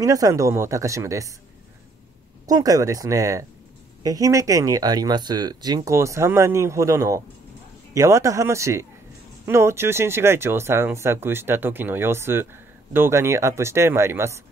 皆さんどうも、高志です。今回はですね、愛媛県にあります人口3万人ほどの八幡浜市の中心市街地を散策した時の様子、動画にアップしてまいります。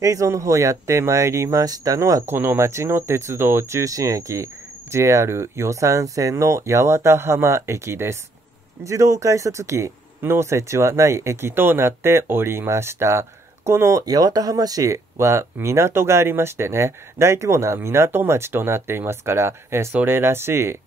映像の方やってまいりましたのは、この町の鉄道中心駅、JR 予算線の八幡浜駅です。自動改札機の設置はない駅となっておりました。この八幡浜市は港がありましてね、大規模な港町となっていますから、えそれらしい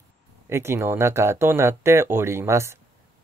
駅の中となっております。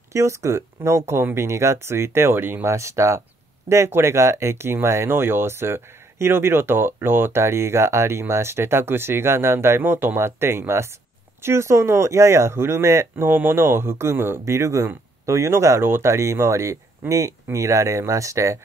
キオスクのコンビニがついておりました。で、これが駅前の様子。広々とロータリーがありまして、タクシーが何台も止まっています。中層のやや古めのものを含むビル群というのがロータリー周りに見られまして、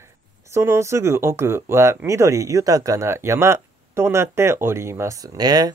そのすぐ奥は緑豊かな山となっておりますね。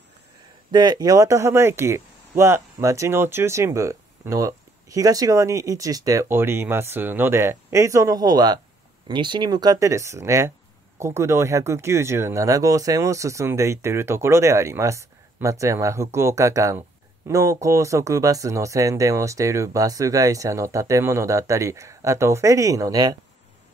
で、八幡浜駅は町の中心部の東側に位置しておりますので、映像の方は西に向かってですね、国道197号線を進んでいってるところであります。松山福岡間の高速バスの宣伝をしているバス会社の建物だったり、あとフェリーのね、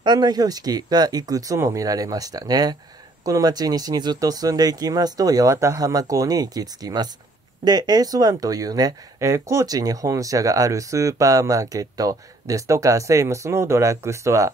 案内標識がいくつも見られましたね。この町西にずっと進んでいきますと、八幡浜港に行き着きます。で、エースワンというね、えー、高知に本社があるスーパーマーケットですとか、セイムスのドラッグストア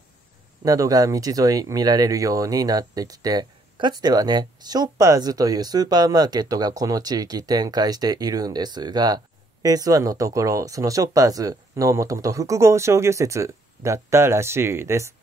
などが道沿い見られるようになってきて、かつてはね、ショッパーズというスーパーマーケットがこの地域展開しているんですが、エースワンのところ、そのショッパーズのもともと複合商業施設だったらしいです。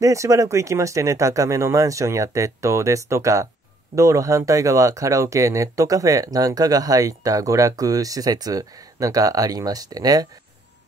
で、しばらく行きましてね、高めのマンションや鉄塔ですとか、道路反対側、カラオケ、ネットカフェなんかが入った娯楽施設なんかありましてね。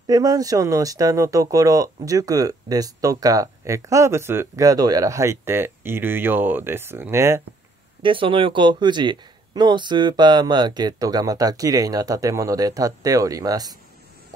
で、マンションの下のところ、塾ですとか、えカーブスがどうやら入っているようですね。で、その横、富士のスーパーマーケットがまた綺麗な建物で建っております。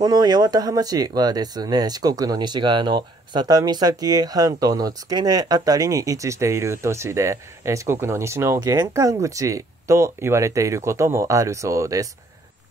この八幡浜市はですね、四国の西側の佐多岬半島の付け根あたりに位置している都市で、四国の西の玄関口と言われていることもあるそうです。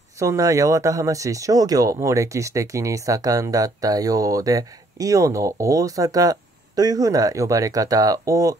そんな八幡浜市商業も歴史的に盛んだったようで、伊予の大阪というふうな呼ばれ方を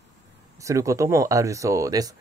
することもあるそうです。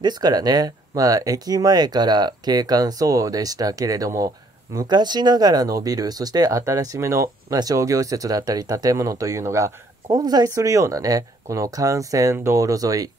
ですからね、まあ駅前から景観そうでしたけれども、昔ながらのビル、そして新しめの、まあ、商業施設だったり建物というのが混在するようなね、この幹線道路沿い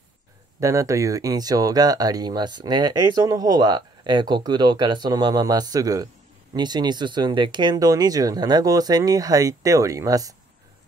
だなという印象がありますね。映像の方は、えー、国道からそのまままっすぐ西に進んで県道27号線に入っております。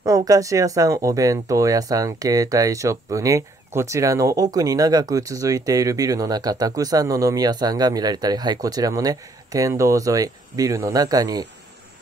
まあ、お菓子屋さん、お弁当屋さん、携帯ショップにこちらの奥に長く続いているビルの中、たくさんの飲み屋さんが見られたり、はい、こちらもね、県道沿い、ビルの中に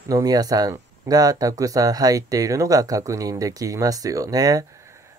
飲み屋さんがたくさん入っているのが確認できますよね。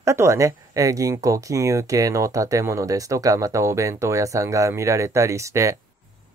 あとはね、えー、銀行、金融系の建物ですとか、またお弁当屋さんが見られたりして、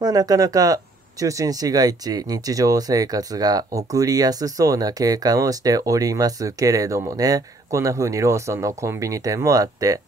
まあ、なかなか中心市街地、日常生活が送りやすそうな景観をしておりますけれどもね、こんな風にローソンのコンビニ店もあって、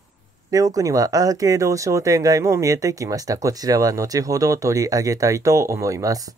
で、奥にはアーケード商店街も見えてきました。こちらは後ほど取り上げたいと思います。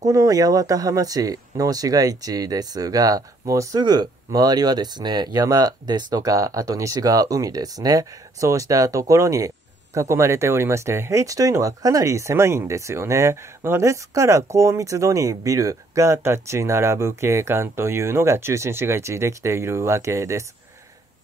この八幡浜市の市街地ですが、もうすぐ周りはですね、山ですとか、あと西側海ですね。そうしたところに囲まれておりまして、平地というのはかなり狭いんですよね。まあ、ですから高密度にビルが立ち並ぶ景観というのが中心市街地できているわけです。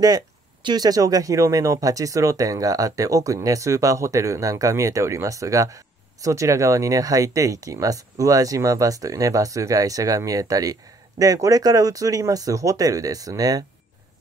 で、駐車場が広めのパチスロ店があって、奥にね、スーパーホテルなんか見えておりますが、そちら側にね、入っていきます。宇和島バスというね、バス会社が見えたり。で、これから移りますホテルですね。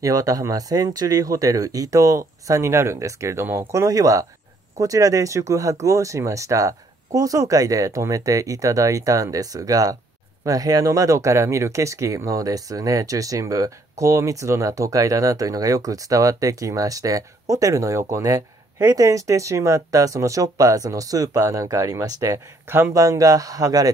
八幡浜センチュリーホテル伊藤さんになるんですけれども、この日はこちらで宿泊をしました。高層階で泊めていただいたんですが、まあ、部屋の窓から見る景色もですね、中心部、高密度な都会だなというのがよく伝わってきまして、ホテルの横ね、閉店してしまったそのショッパーズのスーパーなんかありまして、看板が剥がれ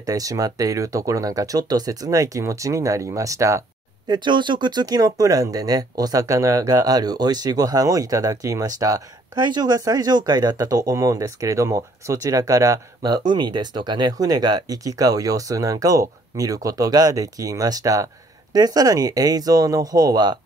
てしまっているところなんかちょっと切ない気持ちになりました。で、朝食付きのプランでね、お魚がある美味しいご飯をいただきました。会場が最上階だったと思うんですけれども、そちらから、まあ、海ですとかね、船が行き交う様子なんかを見ることができました。で、さらに映像の方は、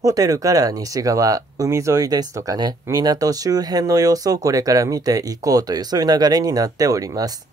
ホテルから西側、海沿いですとかね、港周辺の様子をこれから見ていこうという、そういう流れになっております。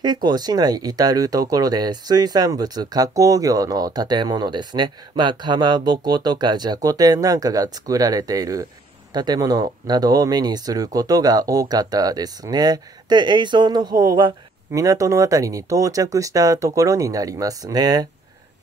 結構市内至るところで水産物加工業の建物ですね。まあ、かまぼことかじゃこ天なんかが作られている建物などを目にすることが多かったですね。で、映像の方は港の辺りに到着したところになりますね。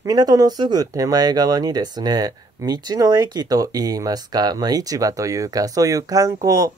港のすぐ手前側にですね、道の駅と言いますか、まあ、市場というか、そういう観光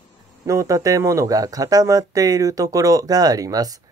の建物が固まっているところがあります。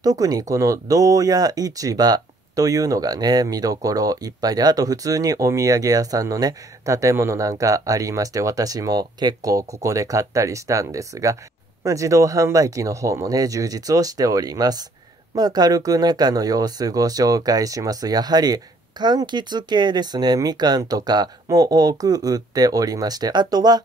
特にこの道屋市場というのがね、見どころいっぱいで、あと普通にお土産屋さんのね、建物なんかありまして、私も結構ここで買ったりしたんですが、まあ、自動販売機の方もね、充実をしております。まあ、軽く中の様子ご紹介します。やはり、柑橘系ですね。みかんとかも多く売っておりまして、あとは、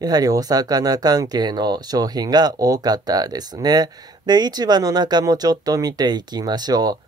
やはりお魚関係の商品が多かったですね。で、市場の中もちょっと見ていきましょう。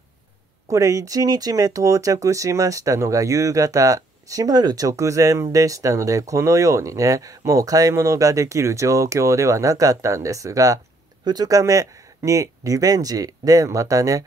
これ1日目到着しましたのが夕方、閉まる直前でしたので、このようにね、もう買い物ができる状況ではなかったんですが、2日目、にリベンジでまたね、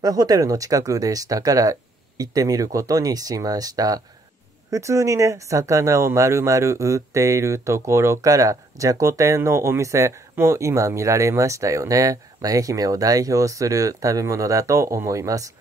まあ、ホテルの近くでしたから行ってみることにしました。普通にね、魚を丸々売っているところから、じゃこ天のお店も今見られましたよね。まあ、愛媛を代表する食べ物だと思います。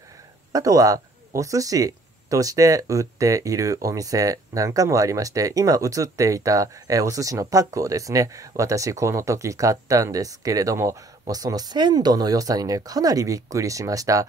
あとは、お寿司として売っているお店なんかもありまして、今映っていた、え、お寿司のパックをですね、私この時買ったんですけれども、もうその鮮度の良さにね、かなりびっくりしました。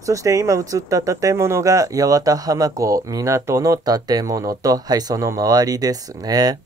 そして今映った建物が八幡浜港港の建物と、はい、その周りですね。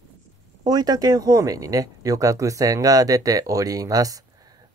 大分県方面にね、旅客船が出ております。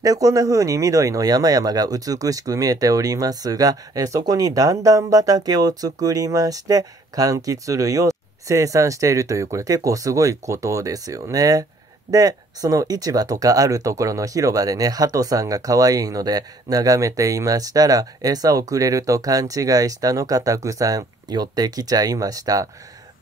で、こんな風に緑の山々が美しく見えておりますが、えそこに段々畑を作りまして、柑橘類を生産しているという、これ結構すごいことですよね。で、その市場とかあるところの広場でね、鳩さんが可愛いので眺めていましたら、餌をくれると勘違いしたのかたくさん寄ってきちゃいました。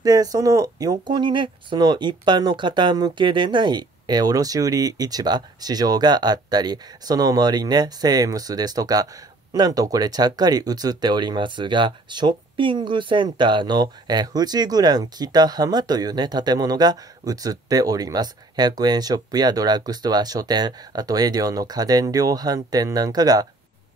で、その横にね、その一般の方向けでないえー、卸売市場、市場があったり、その周りにね、セームスですとか、なんとこれちゃっかり映っておりますが、ショッピングセンターの、えー、富士グラン北浜というね、建物が映っております。100円ショップやドラッグストア、書店、あとエディオンの家電量販店なんかが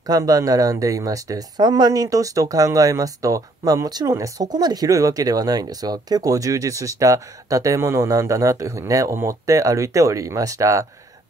看板並んでいまして、3万人都市と考えますと、まあもちろんね、そこまで広いわけではないんですが、結構充実した建物なんだなというふうにね、思って歩いておりました。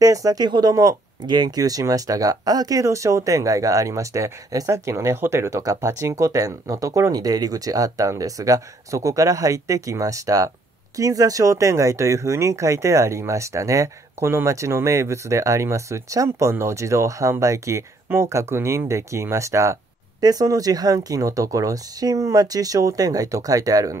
で、先ほども言及しましたが、アーケード商店街がありまして、さっきのね、ホテルとかパチンコ店のところに出入り口あったんですが、そこから入ってきました。銀座商店街という風に書いてありましたね。この街の名物でありますちゃんぽんの自動販売機も確認できました。で、その自販機のところ、新町商店街と書いてあるん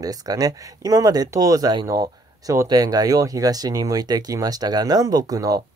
ですかね。今まで東西の商店街を東に向いてきましたが、南北の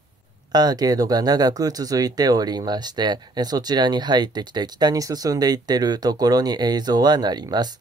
アーケードが長く続いておりまして、そちらに入ってきて北に進んでいってるところに映像はなります。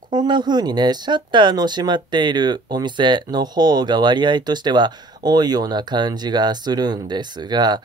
こんな風にね、シャッターの閉まっているお店の方が割合としては多いような感じがするんですが、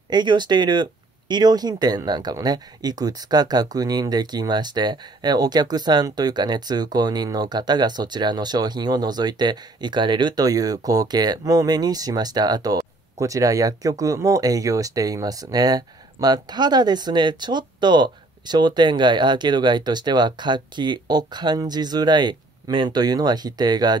営業している医療品店なんかもね、いくつか確認できまして、えお客さんというかね、通行人の方がそちらの商品を覗いて行かれるという光景も目にしました。あと、こちら薬局も営業していますね。まあ、ただですね、ちょっと商店街、アーケード街としては活気を感じづらい面というのは否定が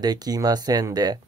できませんで、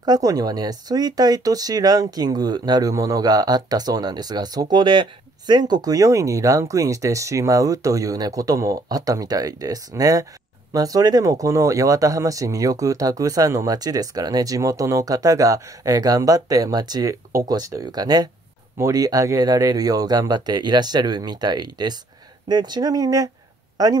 過去にはね、衰退都市ランキングなるものがあったそうなんですが、そこで全国4位にランクインしてしまうというね、こともあったみたいですね。まあ、それでもこの八幡浜市魅力たくさんの街ですからね、地元の方が、え、頑張って街おこしというかね、盛り上げられるよう頑張っていらっしゃるみたいです。で、ちなみにね、アニ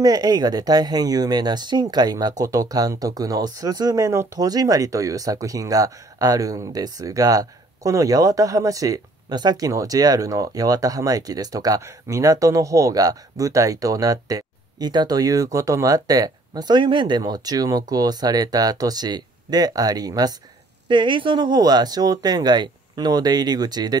メ映画で大変有名な新海誠監督のすずめの戸締まりという作品があるんですが、この八幡浜市、さっきの JR の八幡浜駅ですとか、港の方が舞台となっていたということもあって、まあ、そういう面でも注目をされた都市であります。で、映像の方は商店街の出入り口出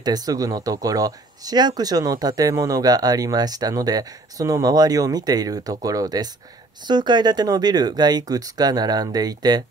てすぐのところ、市役所の建物がありましたので、その周りを見ているところです。数階建てのビルがいくつか並んでいて、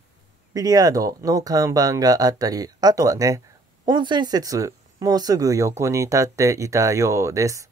ビリヤードの看板があったり、あとはね、温泉施設もうすぐ横に立っていたようです。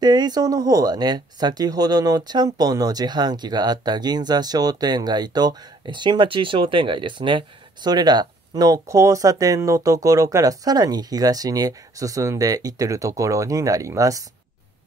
で、映像の方はね、先ほどのちゃんぽんの自販機があった銀座商店街と新町商店街ですね。それらの交差点のところからさらに東に進んでいってるところになります。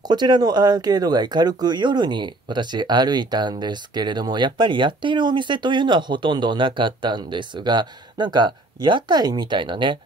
こちらのアーケード街軽く夜に私歩いたんですけれども、やっぱりやっているお店というのはほとんどなかったんですが、なんか屋台みたいなね、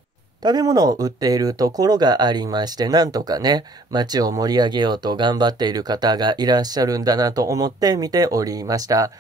食べ物を売っているところがありまして、なんとかね、街を盛り上げようと頑張っている方がいらっしゃるんだなと思って見ておりました。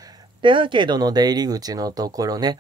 で、アーケードの出入り口のところね、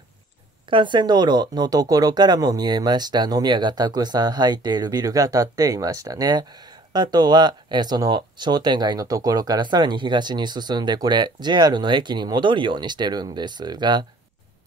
幹線道路のところからも見えました飲み屋がたくさん入っているビルが建っていましたね。あとは、えその商店街のところからさらに東に進んで、これ JR の駅に戻るようにしてるんですが、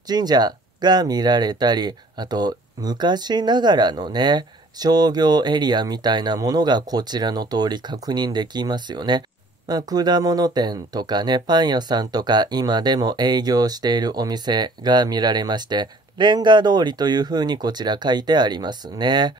神社が見られたり、あと昔ながらのね、商業エリアみたいなものがこちらの通り確認できますよね。まあ、果物店とかね、パン屋さんとか今でも営業しているお店が見られまして、レンガ通りという風にこちら書いてありますね。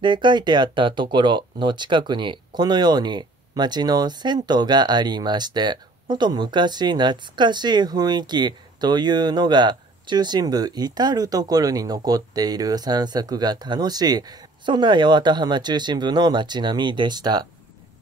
で、書いてあったところの近くに、このように街の銭湯がありまして、ほんと昔懐かしい雰囲気というのが中心部至るところに残っている散策が楽しい、そんな八幡浜中心部の街並みでした。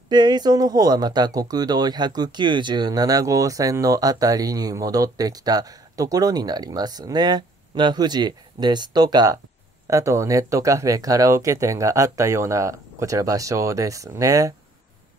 で、映像の方はまた国道197号線のあたりに戻ってきたところになりますね。富士ですとか、あとネットカフェ、カラオケ店があったような、こちら場所ですね。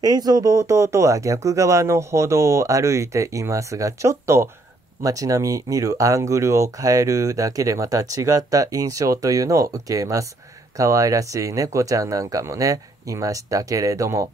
映像冒頭とは逆側の歩道を歩いていますが、ちょっと街並み見るアングルを変えるだけでまた違った印象というのを受けます。可愛らしい猫ちゃんなんかもね、いましたけれども。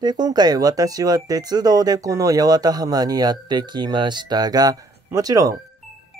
で、今回私は鉄道でこの八幡浜にやってきましたが、もちろん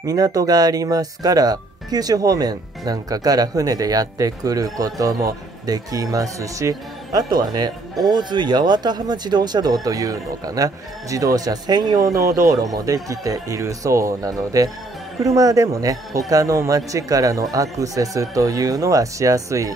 港がありますから、九州方面なんかから船でやってくることもできますし、あとはね、大津八幡浜自動車道というのかな、自動車専用の道路もできているそうなので、車でもね、他の町からのアクセスというのはしやすい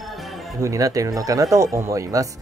風になっているのかなと思います。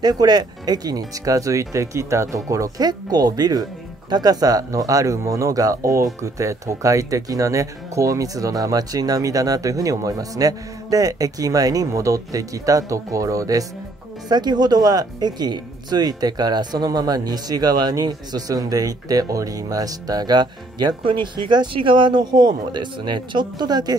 で、これ、駅に近づいてきたところ、結構ビル、高さのあるものが多くて都会的なね、高密度な街並みだなというふうに思いますね。で、駅前に戻ってきたところです。先ほどは駅着いてからそのまま西側に進んでいっておりましたが逆に東側の方もですねちょっとだけ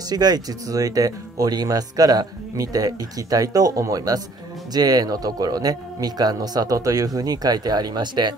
市街地続いておりますから見ていきたいと思います。JA のところねみかんの里という風に書いてありまして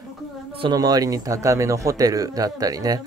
その周りに高めのホテルだったりね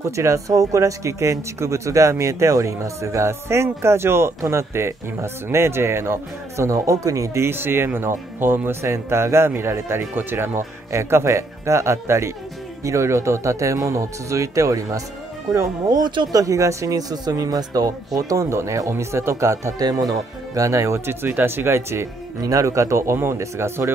こちら倉庫らしき建築物が見えておりますが、選果場となっていますね、JA の。その奥に DCM のホームセンターが見られたり、こちらも、えカフェがあったり、いろいろと建物続いております。これをもうちょっと東に進みますと、ほとんどね、お店とか建物がない落ち着いた市街地になるかと思うんですが、それ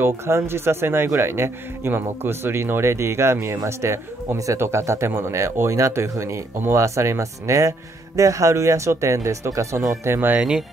を感じさせないぐらいね、今も薬のレディーが見えまして、お店とか建物ね、多いなというふうに思わされますね。で、春屋書店ですとか、その手前に、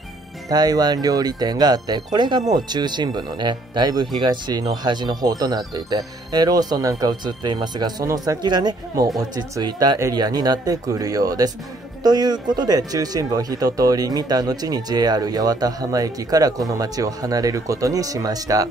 台湾料理店があって、これがもう中心部のね、だいぶ東の端の方となっていて、えー、ローソンなんか映っていますが、その先がね、もう落ち着いたエリアになってくるようです。ということで中心部を一通り見た後に JR 八幡浜駅からこの街を離れることにしました。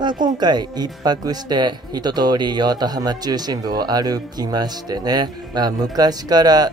まあ、今回一泊して一通り八幡浜中心部を歩きましてね、まあ、昔から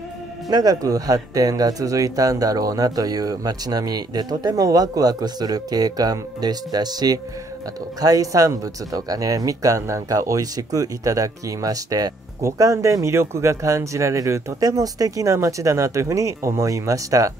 長く発展が続いたんだろうなという街並みでとてもワクワクする景観でしたし、あと海産物とかね、みかんなんか美味しくいただきまして、五感で魅力が感じられるとても素敵な街だなというふうに思いました。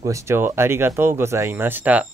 ご視聴ありがとうございました。